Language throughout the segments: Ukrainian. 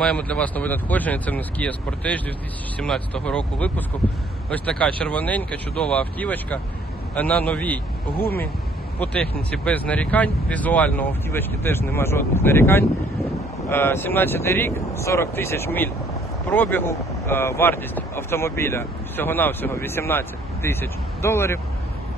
Маємо для вас нове надходження. Це в нас Kia Sportage 2017 року випуску. Ось така червоненька, чудова автівочка на новій гумі. По техніці без нарікань. Візуально у автівочки теж нема жодних нарікань. Е, 17 рік, 40 тисяч міль пробігу. Е, Вартість автомобіля всього-навсього 18 тисяч доларів.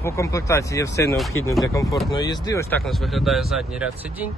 По комплектації є все необхідне для комфортної їзди. Ось так у нас виглядає задній ряд сидінь,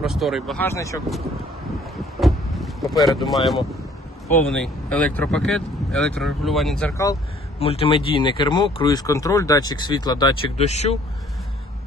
просторий багажничок. Попереду маємо повний електропакет, електрорегулювання дзеркал, мультимедійне кермо, круїз-контроль, датчик світла, датчик дощу.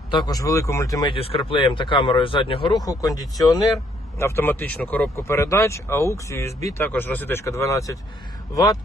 Також велику мультимедію з CarPlay та камерою заднього руху, кондиціонер, автоматичну коробку передач, AUX, USB, також розеточка 12 Вт.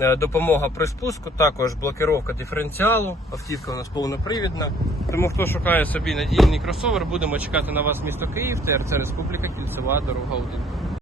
Е, Допомога при спуску, також блокировка диференціалу, автівка у нас повнопривідна. Тому хто шукає собі надійний кросовер, будемо чекати на вас місто Київ, ТРЦ Республіка, Кільцева, дорога 1.